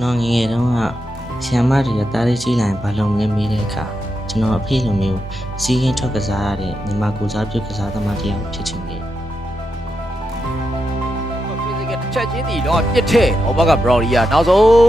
ကျွန်တော်ငယ်ငယ်တုန်းကဆီယမ်မတွေကတားလေးကြီးလိုက်ဘာလုံးလဲမေးတဲ့အခါကျွန်တော်အဖေလိုမျိုးစီးရင်ထွက်ကစားရတဲ့ညီမကိုစားပြုတ်ကစားသမားတစ်ယောက်ဖြစ်ချင်တယ် physical တစ်ချက်ချင်းတည်တော့ပြစ်ထဲဟောဘက်က Brody ကနောက်ဆုံး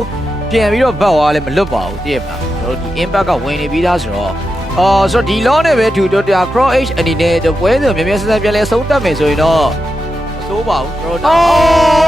ပြန်ပြီးတော့ဘတ်သွားလည်းမလွတ်ပါဘူးတည့်ရမလားကျွန်တော်တို့ဒီ impact ကဝင်နေပြီးသားဆိုတော့အော်ဆိုတော့ဒီ law နဲ့ပဲ2 Dota Cross H အနေနဲ့တပွဲစဉ်မြဲမြဲဆန်းဆန်းပြန်လဲဆုံးတက်မယ်ဆိုရင်တော့ မစိုးပါဘူးကျွန်တော်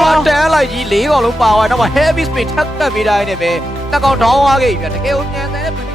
အော်တန်းလိုက်ကြီး၄កောင်လုံးပါသွားတော့ heavy speed ထပ်တက်ပြီးတိုင်းနဲ့ပဲတက်ကောင် down သွားခဲ့ပြီဗျတကယ်ကိုညံတဲ့ပဲမင်္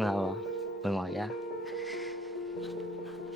ဂလာပါဝင်ပါဗျာ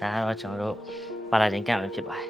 ဒါကတော့ကျွန်တော်တို့ပါလာတင်ကန့်ပဲဖြစ်ပါတယ်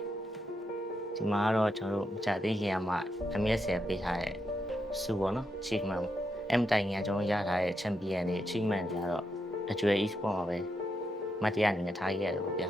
ဒီမှာကတော့ကျွန်တော်တို့မကြသေးခင်ကမှအမြက်ဆယ်ပေးထားတဲ့စုပေါ့နော် achievement အမ် တိုင်ငယ်ကျွန်တော်ရထားတဲ့ champion တွေ achievement တွေကတော့အကျွဲ e-sport မှာပဲမတရားအနေနဲ့ထားခဲ့ရတယ်ပေါ့ဗျာ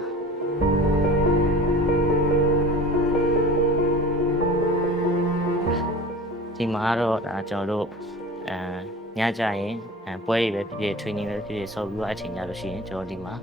ဒီမှာကတော့ဒါကျွန်တော်တို့အဲညကြရင်အဲပွဲတွေပဲဖြစ်ဖြစ် training ပဲဖြစ်ဖြစ်ဆော့ပြီးတော့အချိန်ကြလို့ရှိရင်ကျွန်တော်ဒီမှာ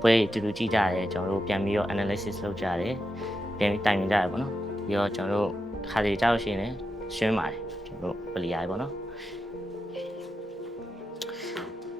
ပွဲတွေတူတူကြည့်ကြရတယ်ကျွန်တော်တို့ပြန်ပြီးတော့ analysis လုပ်ကြရတယ်ပြန်ပြီးတိုင်ပင်ကြရတယ်ပေါ့နော်ပြီးတော့ကျွန်တော်တို့ခါတွေကြောက်လို့ရှိရင်လည်းရှင်းပါတယ်ကျွန်တော်တို့ပလီယာတွေပေါ့နော်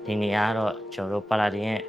ဒီနေရာကတော့ကျွန်တော်တို့ပါလာတင်ရဲ့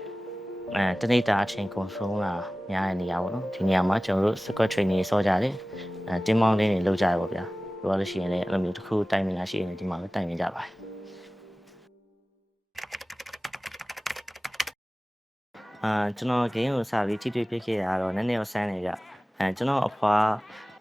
အဲတနိတာအချိန်ကုန်ဆုံးလာများတဲ့နေရာပေါ့နော်ဒီနေရာမှာကျွန်တော်တို့ squad training ဆော့ကြတယ်အဲတင်းမောင်းတင်းတွေလုပ်ကြရပေါ့ဗျာပြောလို့ရှိရင်လည်းအဲ့လိုမျိုးတစ်ခုတိုင်ပင်လာရှိရင်လည်းဒီမှာပဲတိုင်ပင်ကြပါတယ်အာကျွန်တော် game ကိုစပြီးထိတွေ့ဖြစ်ခဲ့တာကတော့နည်းနည်းတော့ဆန်းနေကြအဲကျွန်တော်အဖွာ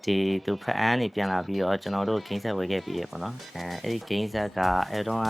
ဒီသူဖက်အန်းနေပြန်လာပြီးတော့ကျွန်တော်တို့ game set ဝယ်ခဲ့ပြီးရပေါ့နော်အဲအဲ့ဒီ game set ကအဲတော့က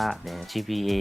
GPA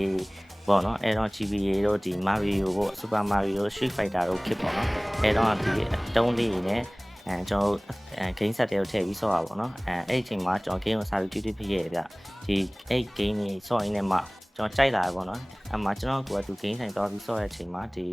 ပေါ့နော်အဲတော့ GPA တို့ဒီ Mario တို့ Super Mario Street Fighter တို့ဖြစ်ပေါ့နော်အဲတော့ဒီအတုံးလေးတွေနဲ့အဲကျွန်တော်အဲ game set တွေကိုထည့်ပြီးဆော့ရပါပေါ့နော်အဲအဲ့ဒီအချိန်မှာကျွန်တော် game ကိုစပြီးထိတွေ့ဖြစ်ခဲ့ရပြဒီအဲ့ game ကြီးဆော့ရင်းနဲ့မှကျွန်တော်ကြိုက်လာတယ်ပေါ့နော်အမှကျွန်တော်ကသူ game ဆိုင်တော့ပြီးဆော့တဲ့အချိန်မှာဒီ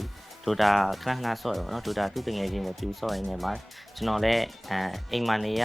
ဒိုတာခဏခဏဆော့ရပေါ့နော်ဒိုတာသူ့တငယ်ချင်းတွေပြူဆော့ရင်းနဲ့မှာကျွန်တော်လည်းအဲအိမ်မနေရ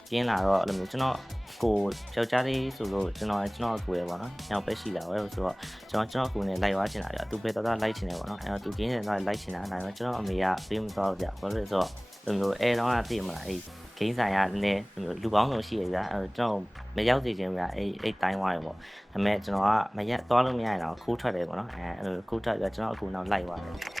ပြင်းလာတော့အဲ့လိုမျိုးကျွန်တော်ကိုယောက်ျားလေးဆိုလို့ကျွန်တော်ကျွန်တော်ကိုရပေါ့နော်ညောင်ပဲရှိလာပဲဆိုတော့ကျွန်တော်ကျွန်တော်ကိုနဲ့လိုက်သွားချင်တာပြသူပဲတော်တော်လိုက်ချင်တယ်ပေါ့နော်အဲ့တော့သူကင်းနေတာလိုက်ချင်တာနိုင်မှာကျွန်တော်အမေကပေးမတော့ကြဘာလို့လဲဆိုတော့အဲ့လိုမျိုးအဲတော့ကသိမလားအဲ့ဂိမ်းဆိုင်ကနည်းနည်းလူပေါင်းစုံရှိရပြအဲကျွန်တော်မရောက်သေးခြင်းပြအဲ့အဲ့တိုင်းသွားရပေါ့ဒါပေမဲ့ကျွန်တော်ကမရက်သွားလို့မရရင်တော့ခိုးထွက်တယ်ပေါ့နော်အဲအဲ့လိုခိုးထွက်ပြီးကျွန်တော်အခုနောက်လိုက်သွားတယ်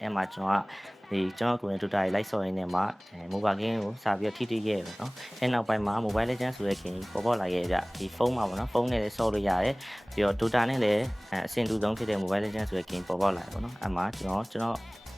အဲ့မှာကျွန်တော်ကဒီကျွန်တော်ကိုယ်နဲ့ Dota ကြီးလိုက်ဆော့ရင်းနဲ့မှာအဲ mobile game ကိုစပြီးတော့ထိထိခဲ့ရပေါ့နော်အဲ့နောက်ပိုင်းမှာ Mobile Legends ဆိုတဲ့ game ပေါ်ပေါ်လာခဲ့ကြဒီဖုန်းမှာပေါ့နော်ဖုန်းနဲ့လည်းဆော့လို့ရတယ်ပြီးတော့ Dota နဲ့လည်းအဲအဆင်တူဆုံးဖြစ်တဲ့ Mobile Legends ဆိုတဲ့ game ပေါ်ပေါ်လာတယ်ပေါ့နော်အဲ့မှာကျွန်တော်ကျွန်တော်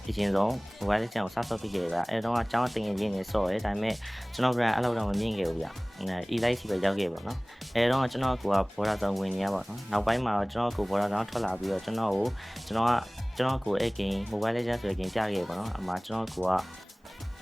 အရင်ဆုံး mobile legend ကိုစဆော့ပြီးခဲ့တာအဲတော့အကြောင်းတင်ရင်ချင်းနေဆော့ရဲဒါပေမဲ့ကျွန်တော် brand အဲ့လောက်တော့မမြင်ခဲ့ဘူးဗျအဲ e-light စီပဲရောက်ခဲ့ပါတော့အဲတော့ကျွန်တော်ကဘောရာဆောင်ဝင်နေရပါတော့နောက်ပိုင်းမှာတော့ကျွန်တော်ကိုဘောရာဆောင်ထွက်လာပြီးတော့ကျွန်တော်ကိုကျွန်တော်ကကျွန်တော်ကိုအဲ့ game mobile legend ဆိုတဲ့ game ပြခဲ့ပါတော့အမှကျွန်တော်ကိုက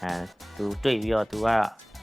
အဲသူတွေ့ပြီးတော့သူက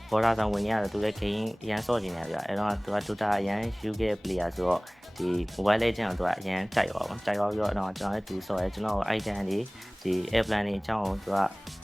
ဘောရာဆောင်ဝင်ရတယ်သူလည်း game အရန်ဆော့နေတယ်ဗျအဲတော့သူက Dota အရန်ယူခဲ့ player ဆိုတော့ဒီ mobile legend ကိုသူကအရန်ကြိုက်ရောပါကြိုက်ရောပြီးတော့ကျွန်တော်လည်းသူဆော့ရဲကျွန်တော် item တွေဒီ airplane တွေအကြောင်းကိုသူက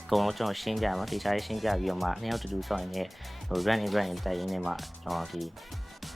အကုန်လုံးကျွန်တော်ရှင်းပြမှာတေချာရှင်းပြပြီးတော့မှနှစ်ယောက်တူတူဆော့ရင်လည်းဟို run in run in တိုက်ရင်းနဲ့မှကျွန်တော်ဒီ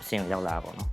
အဆင့်ကိုရောက်လာတာပေါ့နော်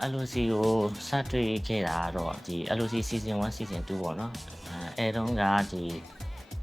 အဲ့ LOC ကိုစတွေ့ခဲ့တာကတော့ဒီ LOC season 1 season 2ပေါ့နော်အဲအဲတုန်းကဒီ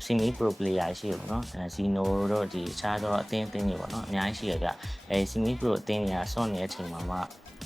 semi pro player ရှိရပေါ့နော်အဲ Zeno တို့ဒီအခြားသောအသင်းအသင်းတွေပေါ့နော်အများကြီးရှိရပြအဲ semi pro အသင်းတွေကဆော့နေတဲ့အချိန်မှာမှ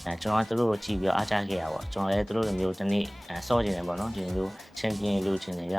အဲကျွန်တော်ကသူတို့ကိုကြည့်ပြီးအားကြခဲ့ရပေါ့ကျွန်တော်လည်းသူတို့လိုမျိုးတစ်နေ့အဲဆော့နေတယ်ပေါ့နော်ဒီလို champion လို့ချင်တယ်ပြ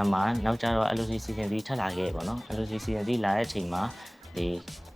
အမှနောက်ကျတော့ LOC season 3ထပ်လာခဲ့ပေါ့နော် LOC season 3လာတဲ့အချိန်မှာဒီ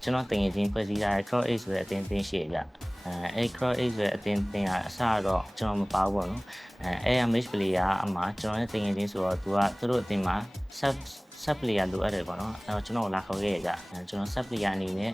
ကျွန်တော်တင်ငယ်ချင်းဖွဲ့စည်းထားတဲ့ Cross 8ဆိုတဲ့အသင်းအသင်းရှိရပြ အဲအဲ့ Cross 8ဆိုတဲ့အသင်းအသင်းကအစတော့ကျွန်တော်မပါဘူးပေါ့နော်အဲအဲ့ match player အမှကျွန်တော်နဲ့တင်ငယ်ချင်းဆိုတော့သူကသူတို့အသင်းမှာ sub sub player လိုအပ်တယ်ပေါ့နော်အဲ့တော့ကျွန်တော်ကိုလာခေါ်ခဲ့ရကြအဲကျွန်တော် sub player အနေနဲ့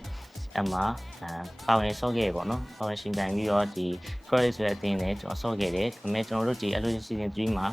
အမှအဲပါဝင်ဆော့ခဲ့ပေါ့နော်ပါဝင်ရှင်တိုင်ပြီးတော့ဒီ credit ဆိုတဲ့အသင်းနဲ့ကျွန်တော်ဆော့ခဲ့တယ်ဒါပေမဲ့ကျွန်တော်တို့ဒီ LOC season 3မှာ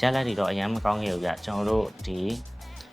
ရလဒ်တွေတော့အရင်မကောင်းခဲ့ဘူးကြကျွန်တော်တို့ဒီ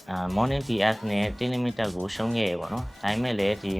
အာ morning PF နဲ့ team limited ကိုရှုံးခဲ့ရပေါ့နော်ဒါပေမဲ့လည်းဒီ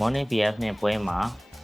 morning PF နဲ့ပွဲမှာ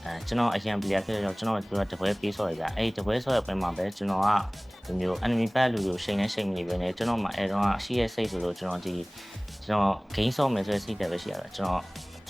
အဲကျွန်တော်အရင် player ဖြစ်တော့ကျွန်တော်တို့တပွဲပေးဆော့ရကြအဲ့ဒီတပွဲဆော့ရပွဲမှာပဲကျွန်တော်ကဒီမျိုး enemy pack လူကိုရှိန်နဲ့ရှိန်မနေပဲねကျွန်တော်မှအဲတော့ရှိရဲ့စိတ်ဆိုလို့ကျွန်တော်ဒီကျွန်တော် game ဆော့မယ်ဆိုတဲ့စိတ်တယ်ပဲရှိရတာကျွန်တော်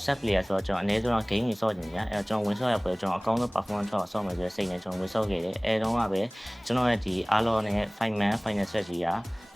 set player ဆိုတော့ကျွန်တော်အနည်းဆုံးတော့ game ကြီးဆော့နေကြအဲ့တော့ကျွန်တော်ဝင်ဆော့ရပွဲကျွန်တော်အကောင်းဆုံး performance တော့ဆော့မယ်ဆိုတဲ့စိတ်နဲ့ကျွန်တော်ဝင်ဆော့ခဲ့တယ်အဲတုန်းကပဲကျွန်တော်ရဲ့ဒီအားလုံးနဲ့ five man final set ကြီးက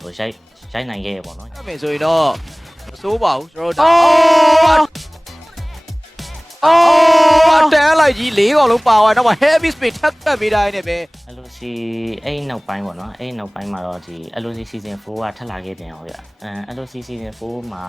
ဟိုရိုက်ရိုက်နိုင်ခဲ့ရပေါ့နော်အဲ့မယ်ဆိုရင်တော့မစိုးပါဘူးကျွန်တော်တို့အော် အော်တန်းလိုက်ကြီး၄កောင်လုံးပါသွားတော့မှ heavy speed ထပ်တက်ပေးတိုင်းနဲ့ပဲ LOC အဲ့ဒီနောက်ပိုင်းပေါ့နော်အဲ့ဒီနောက်ပိုင်းမှာတော့ဒီ LOC season 4ကထပ်လာခဲ့ပြန်အောင်ဗျအဲ LOC season 4မှာ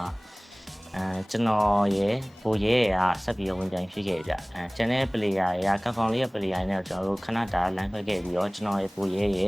အဲကျွန်တော်ရဲ့ဟိုရဲရဆက်ပြီးတော့ဝင်ပြန်ဖြစ်ခဲ့ကြအဲကျန်တဲ့ player တွေကကောင်းကောင်းလေးရဲ့ player တွေနဲ့ကျွန်တော်တို့ခဏတာလမ်းခွဲခဲ့ပြီးတော့ကျွန်တော်ရဲ့ဟိုရဲရ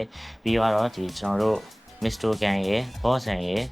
ပြီးတော့ဒီကျွန်တော်တို့ Mr. Gan ရဲ့ Boss ရဲ့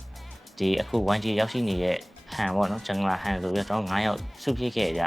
ဒီအခု 1G ရောက်ရှိနေတဲ့ဟန်ပေါ့နော်ဂျန်ဂလာဟန်ဆိုပြီးတော့ကျွန်တော်9ယောက်စုဖြစ်ခဲ့ကြ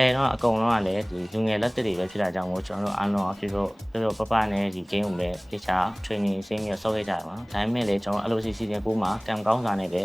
အဲတော့အကုန်လုံးကလည်းဒီလူငယ်လက်သက်တွေပဲဖြစ်တာကြောင့်မို့ကျွန်တော်တို့အားလုံးအဖြစ်တော့ပြတော့ပပနဲ့ဒီ game ကိုလည်းတခြား training ဆင်းပြီးတော့ဆောက်ခဲ့ကြတာပါနော်ဒါပေမဲ့လည်းကျွန်တော် LOC season 4မှာကံကောင်းစာနဲ့ပဲ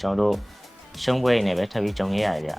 ကျွန်တော်တို့ရှုံးပွဲနေပဲထပ်ပြီးကြုံခဲ့ရတယ်ဗျ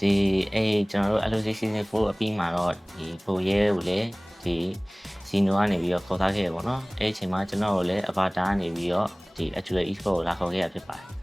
ဒီအဲကျွန်တော်တို့ LOC season 4အပြီးမှာတော့ဒီဘိုရဲကိုလည်းဒီစီနိုကနေပြီးတော့ခေါ်ထားခဲ့ရပေါ့နော်အဲအချိန်မှာကျွန်တော်တို့လည်း avatar ကနေပြီးတော့ဒီ actual e-sport ကိုလာခေါ်ခဲ့ရဖြစ်ပါတယ်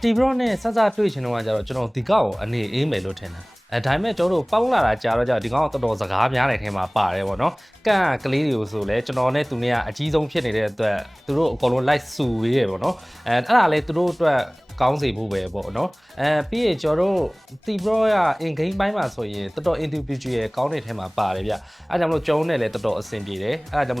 တီဘရော့နဲ့စစတွေ့ချင်တော့ကကြတော့ကျွန်တော်ဒီကောက်ကိုအနေအေးမယ်လို့ထင်တာအဲဒါပေမဲ့ကျွန်တော်တို့ပေါင်းလာတာကြာတော့ကြာဒီကောင်ကတော်တော်စကားများတဲ့ထဲမှာပါတယ်ဗောနော်ကန့်ကလေးတွေကိုဆိုလဲကျွန်တော်နဲ့သူနဲ့ကအကြီးဆုံးဖြစ်နေတဲ့အတွက်သူတို့အကုန်လုံး like စုဝေးရဗောနော်အဲအဲ့ဒါလဲသူတို့အတွက်ကောင်းစေဖို့ပဲပေါ့နော်အဲပြီးရင်ကျွန်တော်တို့တီဘရော့ရ in game ဘိုင်းမှာဆိုရင်တော်တော် individual ကောင်းတဲ့ထဲမှာပါတယ်ဗျအဲဒါကြောင့်မလို့ကျုံးနဲ့လည်းတော်တော်အဆင်ပြေတယ်အဲဒါကြောင့်မ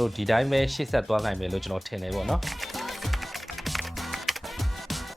လို့ဒီတိုင်းပဲရှေ့ဆက်သွားနိုင်မယ်လို့ကျွန်တော်ထင်တယ်ပေါ့နော်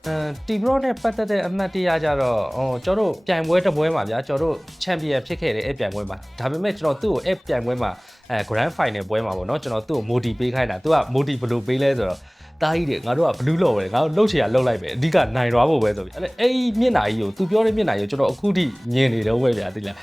အဲဒီဘရော့နဲ့ပတ်သက်တဲ့အမှတ်တရကြတော့ဟိုကျွန်တော်တို့ပြိုင်ပွဲတစ်ပွဲမှာဗျာကျွန်တော်တို့ချန်ပီယံဖြစ်ခဲ့တဲ့အဲ့ပြိုင်ပွဲမှာဒါပေမဲ့ကျွန်တော်သူ့ကိုအဲ့ပြိုင်ပွဲမှာအဲ grand final ပွဲမှာပေါ့နော်ကျွန်တော်သူ့ကို motivate ပေးခိုင်းတာသူက motivate ဘယ်လိုပေးလဲဆိုတော့တားကြီးတွေငါတို့ကဘလူးလော်ပဲငါတို့လှုပ်ချင်ရလှုပ်လိုက်ပဲအဓိကနိုင်သွားဖို့ပဲဆိုပြီးအဲ့အဲ့ဒီမျက်နှာကြီးကိုသူပြောတဲ့မျက်နှာကြီးကိုကျွန်တော်အခုထိမြင်နေတော့ဝဲဗျာသိလား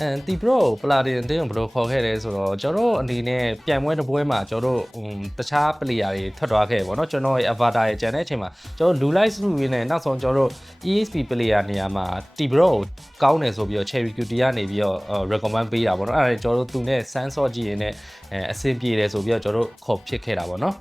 အဲတီဘရောပလာတင်အတင်းကိုဘယ်လိုခေါ်ခဲ့လဲဆိုတော့ကျွန်တော်တို့အနေနဲ့ပြိုင်ပွဲတစ်ပွဲမှာကျွန်တော်တို့ဟိုတခြား player တွေထွက်သွားခဲ့ပေါ့နော်ကျွန်တော်ရဲ့ avatar ရဲ့ကျန်တဲ့အချိန်မှာကျွန်တော်လူ like စုရင်းနဲ့နောက်ဆုံးကျွန်တော်တို့ ESP player နေရာမှာတီဘရောကိုကောင်းတယ်ဆိုပြီးတော့ Cherry Cutie ကနေပြီးတော့ recommend ပေးတာပေါ့နော်အဲ့ဒါကျွန်တော်တို့သူနဲ့ sensor ကြည့်ရင်းနဲ့အဲအဆင်ပြေတယ်ဆိုပြီးတော့ကျွန်တော်တို့ခေါ်ဖြစ်ခဲ့တာပေါ့နော်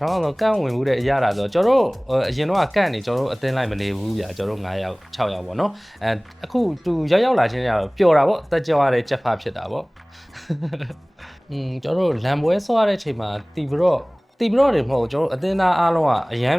တော့တော့ကန့်ဝင်မှုတဲ့အရာလာဆိုတော့ကျွန်တော်တို့အရင်တော့ကန့်နေကျွန်တော်တို့အတင်းလိုက်မနေဘူးဗျာကျွန်တော်တို့9ယောက်6ယောက်ပေါ့နော်အဲအခုသူရောက်ရောက်လာချင်းကျတော့ပျော်တာပေါ့တက်ကြွရတဲ့ချက်ဖာဖြစ်တာပေါ့อืมကျွန်တော်တို့လံပွဲဆော့ရတဲ့အချိန်မှာတီဘရော့တီဘရော့တွေမဟုတ်ကျွန်တော်တို့အတင်းသားအားလုံးကအရန်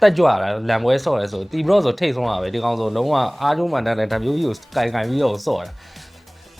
တက်ကြွတာလံပွဲဆော့ရဲဆိုတီဘရော့ဆိုထိတ်ဆုံးတာပဲဒီကောင်ဆိုလုံးဝအားကျုံးမှန်တဲ့ဓာတ်မျိုးကြီးကိုကင်ကင်ပြီးတော့ဆော့တာ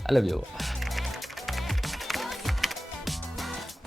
အဲ့လိုမျိုးပေါ့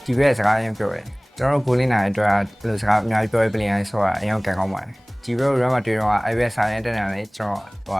ဒီဘက်စကားရင်ပြောတယ် ကျွန်တော်တို့ကိုလင်းနိုင်အတွက်အဲ့လိုစကားအများကြီးပြောရပလင်ရိုင်းဆိုတာအရင်ကံကောင်းပါတယ်ဒီဘက်ရမ်းမှာတွေ့တော့အဲ့ဘက်ဆိုင်တဲ့တဲ့နဲ့ကျွန်တော်ဟို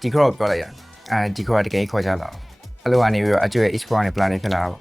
ဒီခေါ်ပြောလိုက်ရအဲဒီခေါ်ကတကယ်ခေါ်ကြတော့အဲ့လိုကနေပြီးတော့အကျွေး export နဲ့ plan ဖြစ်လာတော့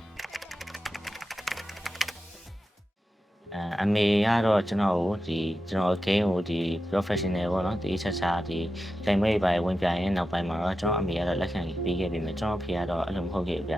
အဲအမေကတော့ကျွန်တော်ကိုဒီကျွန်တော် game ကိုဒီ professional ပေါ့နော်ဒီချက်ချာဒီတိုင်မဲပဲဝင်ပြရင်နောက်ပိုင်းမှာတော့ကျွန်တော်အမေကတော့လက်ခံပြီးခဲ့ပြီမယ်ကျွန်တော်ဖေကတော့အဲ့လိုမဟုတ်ခဲ့ဘူးဗျ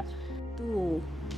သူ့ကို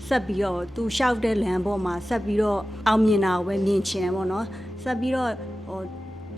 ဆက်ပြီးတော့သူရှောက်တဲ့လမ်းပေါ်မှာဆက်ပြီးတော့အောင်မြင်တာကိုပဲမြင်ချင်တယ်ပေါ့နော်ဆက်ပြီးတော့ဟို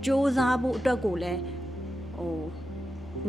စူးစမ်းဖို့အတွက်ကိုလည်းဟို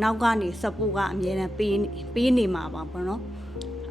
နောက်ကနေ support ကအများနဲ့ပေးပေးနေမှာပါပေါ့နော်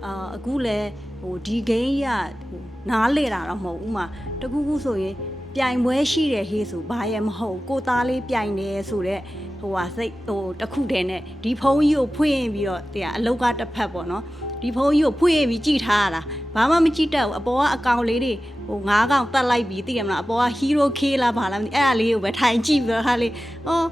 အာအခုလည်းဟိုဒီ game ရဟိုနားလေတာတော့မဟုတ်ဘူးဥမာတကူကူဆိုရင်ပြိုင်ပွဲရှိတယ်ဟေးဆိုဘာရမဟုတ်ကိုသားလေးပြိုင်တယ်ဆိုတော့ဟိုဟာစိတ်ဟိုတစ်ခုတည်းနဲ့ဒီဖုန်းကြီးကိုဖွင့်ပြီးတော့တရားအလောက်ကတစ်ဖက်ပေါ့နော် ဒီဖုန်းကြီးကိုဖွင့်ပြီးကြည့်ထားရတာဘာမှမကြည့်တတ်ဘူးအပေါ်ကအကောင်လေးတွေဟိုငါးကောင်တတ်လိုက်ပြီးသိရမလားအပေါ်က hero k လားဘာလားမသိအဲ့ဒါလေးကိုပဲထိုင်ကြည့်ပြီးတော့ဟာလေးဟော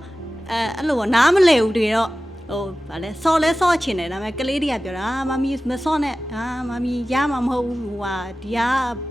အဲအဲ့လိုပေါ့နားမလဲဘူးတွေတော့ဟိုဗာလဲစော်လဲစော့ချင်တယ်ဒါပေမဲ့ကလေးတွေကပြောတာအာမမီမစော့နဲ့အာမမီရမှာမဟုတ်ဘူးဟိုဟာဒီက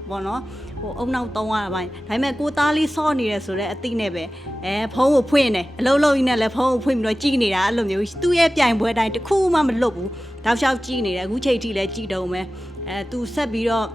ပေါ့နော်ဟိုအုံနောက်တုံးရတာပိုင်းဒါပေမဲ့ကိုသားလေးစော့နေတယ်ဆိုတော့အတိနဲ့ပဲအဲဖုန်းကိုဖွင့်တယ်အလုံးလုံးကြီးနဲ့လည်းဖုန်းကိုဖွင့်ပြီးတော့ကြည့်နေတာအဲ့လိုမျိုးသူ့ရဲ့ပြိုင်ပွဲတိုင်းတစ်ခုမှမလွတ်ဘူး တောက်လျှောက်ကြည့်နေတယ်အခုချိန်ထိလည်းကြည့်တုံးပဲအဲသူဆက်ပြီးတော့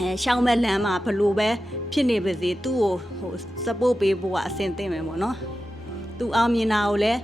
အဲရှောင်းမဲ့လမ်းမှာဘလို့ပဲဖြစ်နေပါစေသူ့ကိုဟို support ပေးဖို့ကအဆင်သင့်မယ်ပေါ့နော်သူအောင်မြင်တာကိုလည်း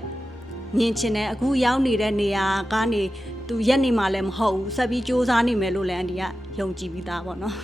မြင်ချင်တယ်အခုရောက်နေတဲ့နေရာကနေသူရက်နေမှလည်းမဟုတ်ဘူးဆက်ပြီးစူးစမ်းနေမယ်လို့လည်းအန်ဒီကယုံကြည်ပြီးသားပေါ့နော်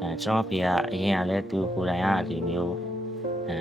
အဲကျွန်တော်ဖေကအရင်ကလည်းသူကိုယ်တိုင်ကဒီမျိုး အဲ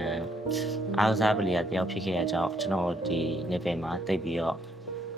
အားကစားပလီယာတယောက်ဖြစ်ခဲ့တဲ့အကြောင်းကျွန်တော်ဒီနေပယ်မှာတိတ်ပြီးတော့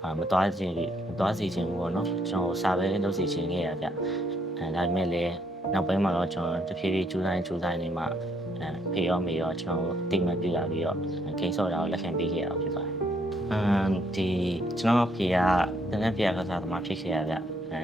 အာမသွားခြင်းမသွားစီခြင်းဘူးပေါ့နော်ကျွန်တော်စာပဲလုပ်စီခြင်းခဲ့ရဗျအဲဒါပေမဲ့လည်းနောက်ပိုင်းမှာတော့ကျွန်တော်တဖြည်းဖြည်းကြိုးစားရင်ကြိုးစားနေမှအဲဖေရောမေရောကျွန်တော်တိတ်မှပြလာပြီးတော့ဂိမ်းဆော့တာကိုလက်ခံပေးခဲ့တာဖြစ်ပါတယ်အမ်ဒီကျွန်တော်ဖေကတနက်ပြကစားသမားဖြစ်ခဲ့ရဗျအဲ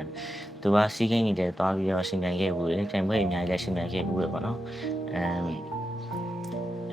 သူကစီးကိန်းကြီးတွေတွားပြီးတော့ရှင်ပြန်ခဲ့ဘူးလေတိုင်ပွဲအများကြီးလည်းရှင်ပြန်ခဲ့ဘူးလေပေါ့နော်အမ်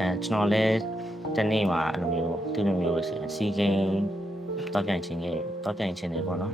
အဲကျွန်တော်လည်းတနေ့မှာအဲ့လိုမျိုးသူလိုမျိုးစီးကိန်းတော့ပြန်ချင်းခဲ့တော့ပြန်ချင်းနေပေါ့နော်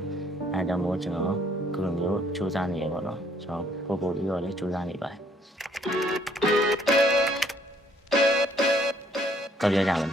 အဲဒါကြောင့်မို့ကျွန်တော်ခုလိုမျိုးစူးစမ်းနေရပေါ့နော်ကျွန်တော်ပို့ပို့ပြီးတော့လည်းစူးစမ်းနေပါတယ်တော့ပြောကြမယ်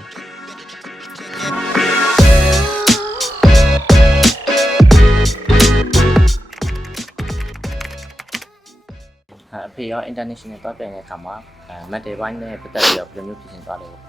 အဖေရော international တော့ပြန်တဲ့အခါမှာ အဲ metal bike နဲ့ပတ်သက်ပြီးတော့ဘယ်လိုမျိုးပြင်ဆင်သွားလဲပေါ့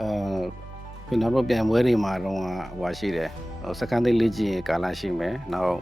အဲဖိနောက်တော့ပြန်ပွဲတွေမှာတော့ဟိုရှိတယ်ဟိုစကန်သေးလေးကြည့်ရင်ကာလာရှိမယ်နောက်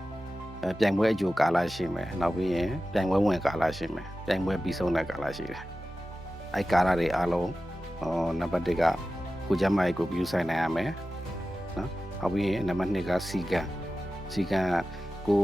အဲပြန်ပွဲအကျိုးကာလာရှိမယ်နောက်ပြီးရင်ပြန်ပွဲဝင်ကာလာရှိမယ်ပြန်ပွဲပြီးဆုံးတဲ့ကာလာရှိတယ်အဲကာလာတွေအားလုံးဟိုနံပါတ်1ကကိုကျမ်းမိုက်ကို view ဆိုင်နိုင်ရမယ်နော်နောက်ပြီးရင်နံပါတ်2ကစီကန်စီကန် ကို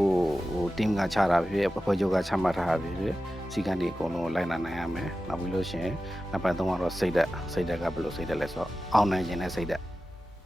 ဟို team ကချတာဖြစ်ဖြစ်အဖွဲ့ချုပ်ကချမှတ်ထားတာဖြစ်ဖြစ်စီကန်တွေအကုန်လုံးလိုက်နာနိုင်ရမယ်နောက်ပြီးလို့ရှိရင်နံပါတ်3ကတော့စိတ်သက်စိတ်သက်ကဘယ်လိုစိတ်သက်လဲဆိုတော့အောင်နိုင်ခြင်းနဲ့စိတ်သက်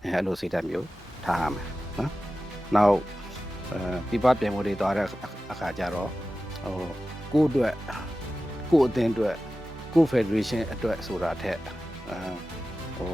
အဲအဲ့လိုစိတ်သက်မျိုးထားရမယ်နော်နောက်အဲပြပပြန်မှုတွေသွားတဲ့အခါကျတော့ဟိုကိုယ့်အတွက်ကိုယ့်အသင်းအတွက်ကိုယ့် federation အတွက်ဆိုတာထက်အဲဟို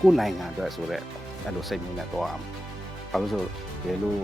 ကိုယ့်နိုင်ငံအတွက်ဆိုတော့အဲ့လိုစိတ်မျိုးနဲ့သွားအောင်ဘာလို့ဆိုဒီလို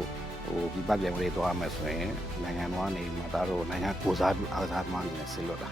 ဟိုပြပပြန်မှုတွေသွားမယ်ဆိုရင်နိုင်ငံတော်ကနေမှာဒါတော့နိုင်ငံကိုစားပြုအားစားမှနေစေလို့တာ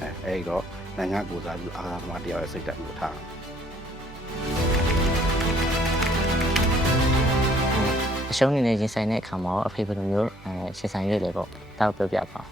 အဲအဲ့တော့နိုင်ငံကိုယ်စားပြုအားသမားတယောက်ရဲ့စိတ်ဓာတ်မျိုးထားအရှုံးနေနေရင်ဆိုင်တဲ့အခါမှာရောအဖေဘယ်လိုမျိုးအဲရှင်ဆိုင်ရွေးလဲပေါ့တောက်ပြောပြပါဦး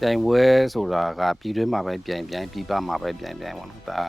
ပြိုင်ပွဲဆိုတာကပြည်တွင်းမှာပဲပြိုင်ပြိုင်ပြည်ပမှာပဲပြိုင်ပြိုင်ပေါ့နော်ဒါ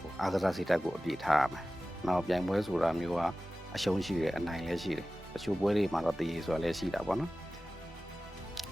ဟိုအားကစားစိတ်ဓာတ်ကိုအပြည့်ထားရမယ်နောက်ပြိုင်ပွဲဆိုတာမျိုးကအရှုံးရှိတယ်အနိုင်လည်းရှိတယ် အချို့ပွဲတွေမှာတော့တည်ရဆိုတာလည်းရှိတာပေါ့နော်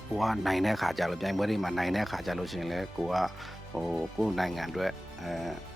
ကိုကနိုင်တဲ့ခါကြလို့ပြိုင်ပွဲတွေမှာနိုင်တဲ့ခါကြလို့ရှိရင်လည်းကိုကဟိုကိုယ်နိုင်ငံအတွက်အဲ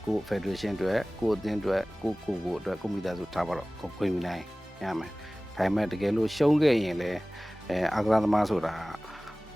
ကိုယ် Federation အတွက်ကိုယ်အသင်းအတွက်ကိုယ်ကိုယ်ကိုအတွက်ကိုမိသားစုထားပါတော့ကိုခွင့်ယူနိုင်ရမယ်ဒါပေမဲ့တကယ်လို့ရှုံးခဲ့ရင်လည်းအဲအားကစားသမားဆိုတာ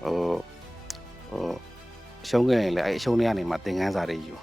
ဟိုဟိုရှုံးခဲ့ရင်လည်းအဲ့အရှုံးတွေကနေမှသင်ခန်းစာတွေယူ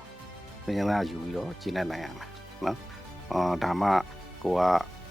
သင်ခန်းစာယူပြီးတော့ကျင့်တတ်နိုင်ရမယ်နော်အော်ဒါမှကိုက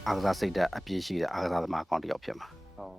အားကစားစိတ်ဓာတ်အပြည့်ရှိတဲ့အားကစားသမားအကောင့်တစ်ယောက်ဖြစ်မှာဟုတ်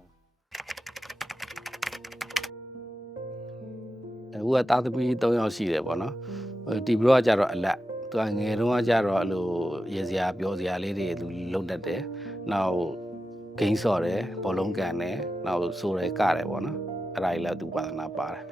အခုကသားသမီး၃ယောက်ရှိတယ်ပေါ့နော်ဟိုဒီဘလော့ကကြတော့အလက်သူကငယ်တုန်းကကြတော့အဲ့လိုရေစရာပြောစရာလေးတွေသူလုံတတ်တယ်နောက်ဂိမ်းဆော့တယ်ဘောလုံးကန်တယ်နောက်ဆိုရဲကတယ်ပေါ့နော်အဲ့ဒါကြီးလည်းသူပါဒနာပါတယ်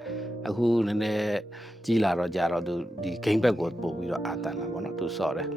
အခုနည်းနည်းကြီးလာတော့ကြတော့သူဒီဂိမ်းဘက်ကိုပို့ပြီးတော့အာတန်လာပေါ့နော်သူဆော့တယ်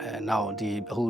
အဲနောက်ဒီအခု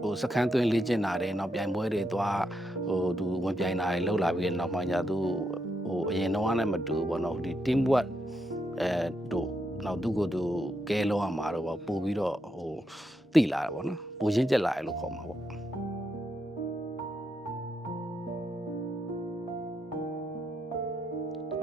ဟိုစခန်းသွင်းလေ့ကျင့်တာတွေနောက်ပြိုင်ပွဲတွေသွားဟိုသူဝင်ပြိုင်တာတွေလောက်လာပြီးတော့နောက်မှညာသူဟိုအရင်တော့ကလည်းမတူဘူးပေါ့နော်ဒီ team work အဲတို့နောက်သူကိုသူကဲလုံးရမှာတော့ပေါ့ပို့ပြီးတော့ဟိုတိလာတယ်ပေါ့နော်ပိုရင့်ကျက်လာတယ်လို့ခေါ်မှာပေါ့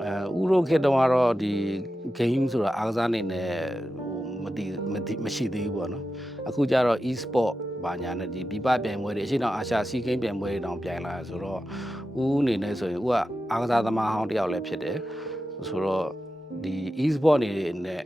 အဲဥရောခေတ္တမှာတော့ဒီ game ဆိုတာအားကစားနေနဲ့ဟိုမတည်မတည်မရှိသေးဘူးပေါ့နော်အခုကျတော့ e-sport ဘာညာနဲ့ဒီပြပပြိုင်ပွဲတွေအရှိတောင်အာရှစီဂိမ်းပြိုင်ပွဲတွေတောင်ပြိုင်လာတယ်ဆိုတော့ဦးအနေနဲ့ဆိုရင်ဦးကအားကစားသမားဟောင်းတစ်ယောက်လည်းဖြစ်တယ်ဆိုတော့ဒီ e-sport နေနဲ့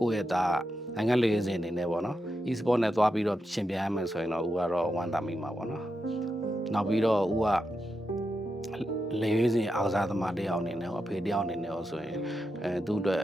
ကိုယ့်ရဲ့သားနိုင်ငံလေစင်အနေနဲ့ပေါ့နော် e-sport နဲ့သွားပြီးတော့ရှင်ပြိုင်ရမယ်ဆိုရင်တော့ဦးကတော့ဝမ်းသာမိမှာပေါ့နော်နောက်ပြီးတော့ဦးကလေရွေးစင်အားကစားသမားတယောက်အနေနဲ့ရောအဖေတယောက်အနေနဲ့ရောဆိုရင်အဲသူ့အတွက်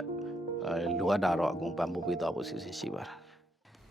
အဲလိုအပ်တာတော့အကုန်ပံ့ပိုးပေးသွားဖို့စီစဉ်ရှိပါတယ်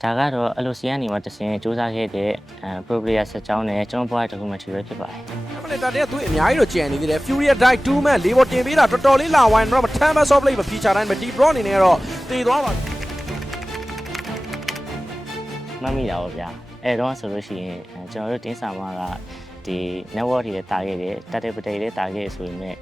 ဒါကတော့အလိုစီကနေမှတစင်စူးစမ်းခဲ့တဲ့အဲ pro player ဆက်ကြောင်းနဲ့ကျွန်တော်ဘွားတစ်ခုမှချွေရဖြစ်ပါတယ်အမလေးတာတဲ့သူအများကြီးတော့ကြံနေသေးတယ် Fury Die 2 man လေးပေါ်တင်ပေးတာတော်တော်လေးလာဝိုင်းတော့ Thomas of Play မ feature တိုင်းပဲဒီ Pro အနေနဲ့ကတော့တည်သွားပါမှတ်မိတာပေါ့ဗျာအဲတော့ဆိုလို့ရှိရင်အဲကျွန်တော်တို့တင်းစာမကဒီ network တွေလည်းတာခဲ့တယ်တက်တဲ့ပတေလည်းတာခဲ့ရဆိုရင်လည်း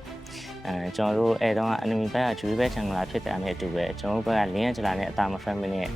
အဲကျွန်တော်တို့အဲတော့ enemy ဘက်ကဂျူရီဘက်ချန်လာဖြစ်တဲ့အမြဲအတူပဲကျွန်တော်တို့ဘက်ကလင်းရကြလာနဲ့အတာမဖက်မနဲ့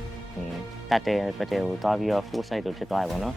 တက်တဲ့ပတေကိုတွားပြီးတော့ full site တို့ဖြစ်သွားပြီပေါ့နော်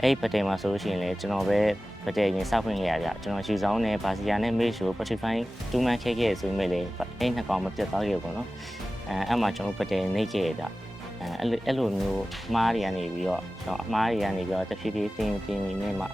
အဲ့ဒီပတေမှာဆိုလို့ရှိရင်လည်းကျွန်တော်ပဲပတေရင်စောက်ဖွင့်ခဲ့ရကြကျွန်တော်ယူဆောင်နဲ့ဘာစီယာနဲ့မေ့ရှို Spotify 2 man ခဲ့ခဲ့ဆိုရင်လည်းအဲ့နှစ်ကောင်မပြတ်သွားခဲ့ဘူးပေါ့နော်အဲအဲ့မှာကျွန်တော်ပတေနေခဲ့ရကြအဲအဲ့လိုအဲ့လိုမျိုးအမားတွေကနေပြီးတော့ကျွန်တော်အမားတွေကနေပြီးတော့တဖြည်းဖြည်းတင်းတင်းနေမှ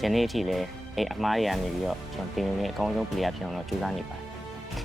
ဒီနေ့အထိလည်းအဲ့အမားတွေကနေပြီးတော့ကျွန်တော်တင်နေအကောင်းဆုံး player ဖြစ်အောင်တော့ကြိုးစားနေပါတယ်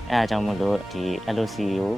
အဲအားကြောင့်မို့လို့ဒီ LOC ကို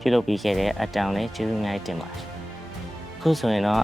ပြုလုပ်ပြီးခဲ့တဲ့အတောင်လေးကျေးဇူးအများကြီးတင်ပါတယ်အ ခုဆိုရင်တော့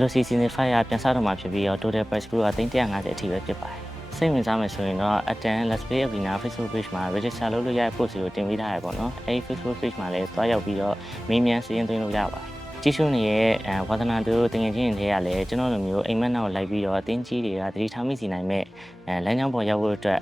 LOC season 5ရပြန်စတော့မှာဖြစ်ပြီးတော့ total price pool က350အထိပဲဖြစ်ပါတယ်စိတ်ဝင်စားမယ်ဆိုရင်တော့အတန် let's play arena facebook page မှာ register လုပ်လို့ရတဲ့ post ကိုတင်ပေးထားရပေါ့နော်အဲဒီ facebook page မှာလည်းသွားရောက်ပြီးတော့မေးမြန်းစီးရင်သွင်းလို့ရပါတယ်ကြည့်ရှုနေတဲ့အဲဝါသနာတို့တငယ်ချင်းတွေထဲကလည်းကျွန်တော်လိုမျိုးအိမ်မက်နောက်လိုက်ပြီးတော့အတင်းကြီးတွေကတတိထားမိစီနိုင်မဲ့အဲလမ်းကြောင်းပေါ်ရောက်ဖို့အတွက်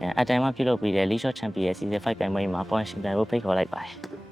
အဲအတန်မှပြုလုပ်ပြီးတဲ့ League Shot Champion ရဲ့ Season 5ပြိုင်ပွဲမှာ point ရှင်ပြိုင်ဖို့ဖိတ်ခေါ်လိုက်ပါတယ်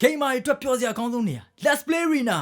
ဂိမ်းမာတွေအတွက်ပြောစရာအကောင်းဆုံးနေရာ Let's Play Arena